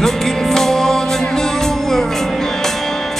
Looking for the new world,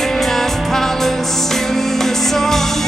in not palace in the sun.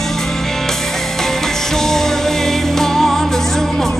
Surely Montezuma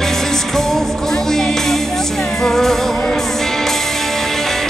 is his cove leaves and pearls.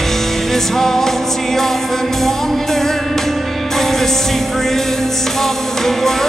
In his halls he often wandered with the secrets of the world.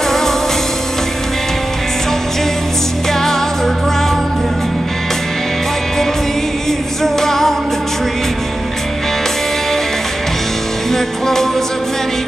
close of many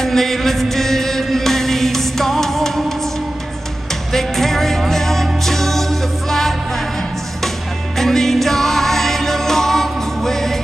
and they lifted many stones. They carried them to the flatlands, and they died along the way.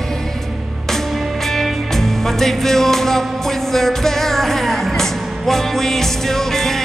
But they filled up with their bare hands what we still can.